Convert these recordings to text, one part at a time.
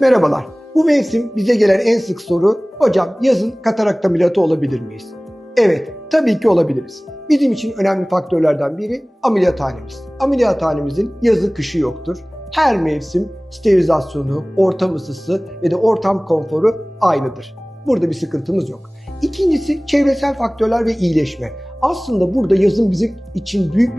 Merhabalar. Bu mevsim bize gelen en sık soru, hocam yazın katarakt ameliyatı olabilir miyiz? Evet, tabii ki olabiliriz. Bizim için önemli faktörlerden biri ameliyathanemiz. Ameliyathanemizin yazı kışı yoktur. Her mevsim sterilizasyonu, ortam ısısı ve de ortam konforu aynıdır. Burada bir sıkıntımız yok. İkincisi çevresel faktörler ve iyileşme. Aslında burada yazın bizim için büyük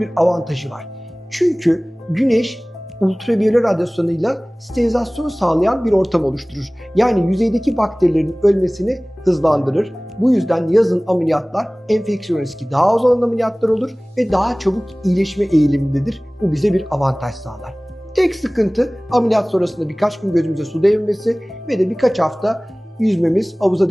bir avantajı var. Çünkü güneş ultraviyole radyasyonuyla sterilizasyon sağlayan bir ortam oluşturur. Yani yüzeydeki bakterilerin ölmesini hızlandırır. Bu yüzden yazın ameliyatlar enfeksiyon riski daha az olan ameliyatlar olur ve daha çabuk iyileşme eğilimindedir. Bu bize bir avantaj sağlar. Tek sıkıntı ameliyat sonrasında birkaç gün gözümüze su değmemesi ve de birkaç hafta yüzmemiz, havuza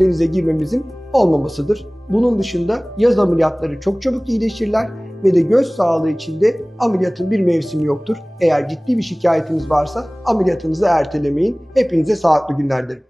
denize girmemizin olmamasıdır. Bunun dışında yaz ameliyatları çok çabuk iyileşirler ve de göz sağlığı içinde ameliyatın bir mevsimi yoktur. Eğer ciddi bir şikayetiniz varsa ameliyatınızı ertelemeyin. Hepinize sağlıklı günler dilerim.